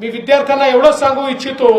मी विद्यार्थ्यांना एवढंच सांगू इच्छितो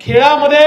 खेळामध्ये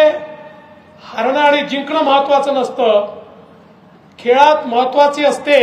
हरणं आणि जिंकणं महत्वाचं नसतं. खेळात महत्वाची असते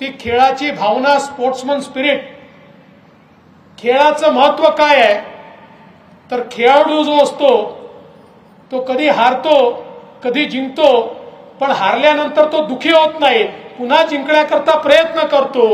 ती खेळाची भावना स्पोर्ट्समन स्पिरिट खेळाचं महत्त्व काय आहे? तर खेळाडू जो असतो तो कधी हारतो कधी जिंकतो पण हारल्यानंतर तो दुखी होत नाही. पुन्हा जिंकण्याकरता प्रयत्न करतो.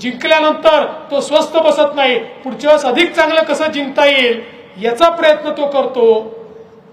जिंकल्यानंतर तो स्वस्थ बसत नाही. पुढच्या वेळेस अधिक चांगलं कसं जिंकता येईल याचा प्रयत्न तो करतो.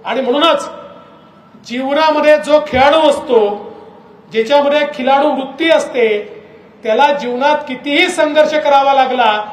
आणि म्हणूनच जीवनामध्ये जो खेळाडू असतो ज्याच्यामध्ये खिलाडू वृत्ती असते त्याला जीवनात कितीही संघर्ष करावा लागला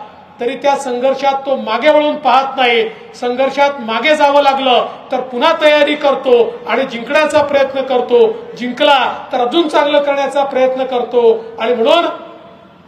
तरी त्या संघर्षात तो मागे वळून पाहत नाही. संघर्षात मागे जावं लागलं तर पुन्हा तयारी करतो आणि जिंकण्याचा प्रयत्न करतो. जिंकला तर अजून चांगलं करण्याचा प्रयत्न करतो. आणि म्हणून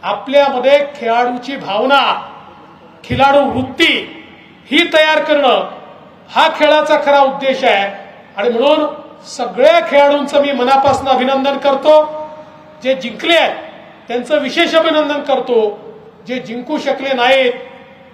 आपल्यामध्ये खेळाडूची भावना खिलाडू वृत्ती ही तयार करणं हा खेळाचा खरा उद्देश आहे. आणि म्हणून सगळ्या खेळाडूंचं मी मनापासून अभिनंदन करतो. जे जिंकले आहेत त्यांचं विशेष अभिनंदन करतो. जे जिंकू शकले नाहीत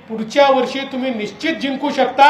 पुढच्या वर्षी तुम्ही निश्चित जिंकू शकता.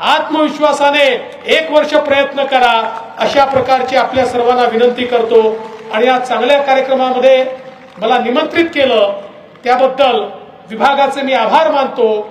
आत्मविश्वासाने एक वर्ष प्रयत्न करा. अशा प्रकारची आपल्या सर्वांना विनंती करतो. आणि या चांगल्या कार्यक्रमामध्ये मला निमंत्रित केलं. त्याबद्दल विभागाचे मी आभार मानतो.